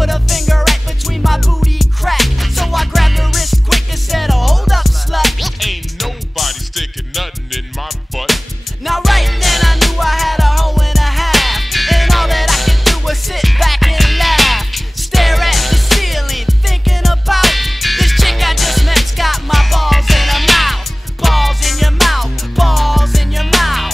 put a finger.